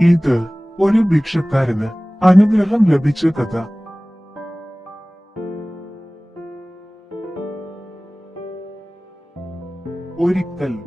ഇത് ഒരു ഭിക്ഷക്കാരന് അനുഗ്രഹം ലഭിച്ച കഥ. ഒരിക്കൽ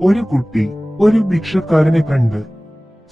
ഒരു കുട്ടി ഒരു ഭിക്ഷക്കാരനെ കണ്ട്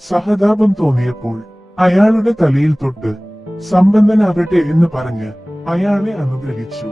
സഹതാപം തോന്നിയപ്പോൾ അയാളുടെ തലയിൽ തൊട്ട് സമ്പന്നനാകട്ടെ എന്ന് പറഞ്ഞ് അയാളെ അനുഗ്രഹിച്ചു.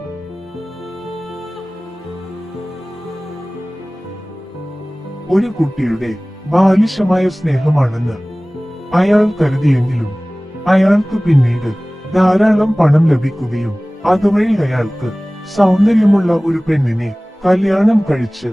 ഒരു കുട്ടിയുടെ ബാലിശമായ സ്നേഹമാണെന്ന് അയാൾ കരുതിയെങ്കിലും അയാൾക്ക് പിന്നീട് ധാരാളം പണം ലഭിക്കുകയും അതുവഴി അയാൾക്ക് സൗന്ദര്യമുള്ള ഒരു പെണ്ണിനെ കല്യാണം കഴിച്ച്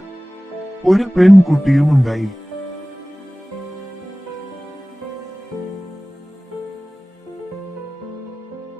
ഒരു പെൺകുട്ടിയും ഉണ്ടായി.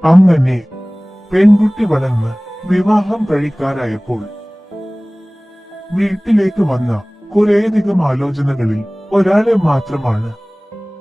അങ്ങനെ പെൺകുട്ടി വളർന്ന് വിവാഹം കഴിക്കാറായപ്പോൾ വീട്ടിലേക്ക് വന്ന കുറേയധികം ആലോചനകളിൽ ഒരാളെ മാത്രമാണ്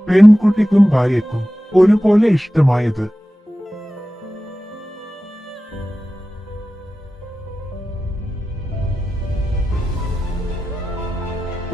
പെൺകുട്ടിക്കും ഭാര്യക്കും ഒരുപോലെ ഇഷ്ടമായത്.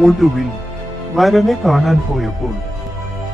ഒടുവിൽ വരനെ കാണാൻ പോയപ്പോൾ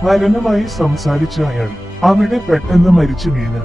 വരനുമായി സംസാരിച്ച അയാൾ അവിടെ പെട്ടെന്ന് മരിച്ചു വീണ്.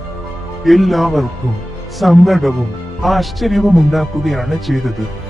എല്ലാവർക്കും സങ്കടവും ആശ്ചര്യവും ഉണ്ടാക്കുകയാണ് ചെയ്തത്.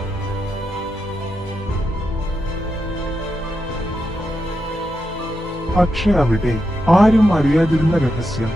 പക്ഷെ അവിടെ ആരും അറിയാതിരുന്ന രഹസ്യം.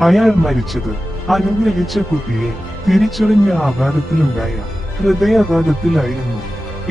അയാൾ മരിച്ചത് അനുഗ്രഹിച്ച കുട്ടിയെ തിരിച്ചറിഞ്ഞ ആഘാതത്തിലുണ്ടായ ഹൃദയാഘാതത്തിലായിരുന്നു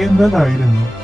എന്നതായിരുന്നു.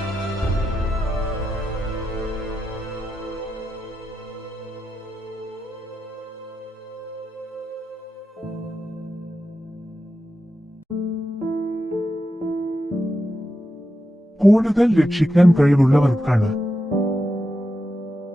കൂടുതൽ രക്ഷിക്കാൻ കഴിവുള്ളവർക്കാണ്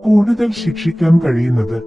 കൂടുതൽ ശിക്ഷിക്കാൻ കഴിയുന്നത്?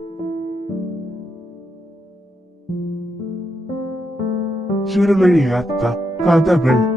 ചുരുളഴിയാത്ത കഥകൾ.